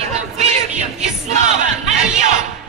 Марина, выпьем и снова нальем!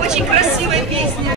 Очень красивая песня.